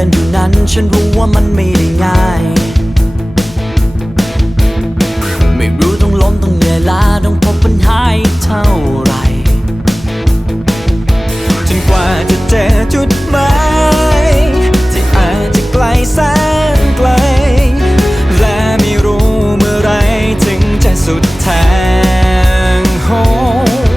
ินอยู่นั้น ฉันรู้ว่ามันไม่ได้ง่าย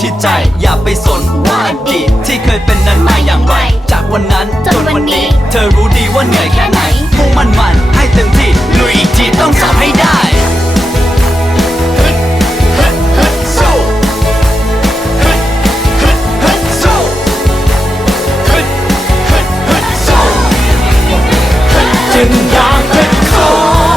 ที่ใจ อย่าไปสนว่าอดีตที่เคยเป็นนั้นมาอย่างไร จากวันนั้นจนวันนี้ เธอรู้ดีว่าเหนื่อยแค่ไหนมุ่งมั่นให้เต็มที่ลุยอีกทีต้องสอบให้ได้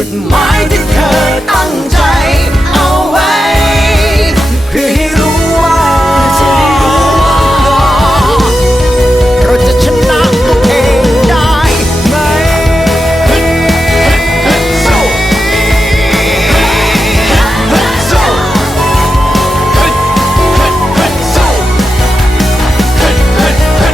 certain-minded cut.